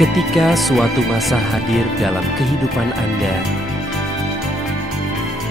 Ketika suatu masa hadir dalam kehidupan Anda,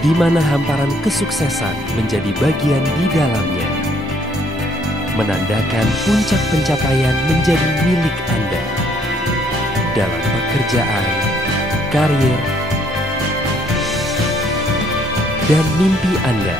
di mana hamparan kesuksesan menjadi bagian di dalamnya, menandakan puncak pencapaian menjadi milik Anda dalam pekerjaan, karir, dan mimpi Anda.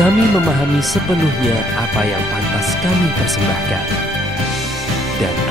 Kami memahami sepenuhnya apa yang pantas kami persembahkan.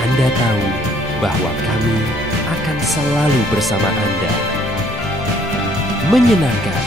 Anda tahu bahwa kami akan selalu bersama Anda. Menyenangkan,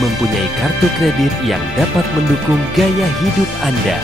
mempunyai kartu kredit yang dapat mendukung gaya hidup Anda.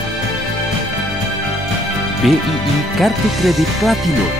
BII Kartu Kredit Platinum.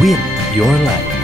Win your life.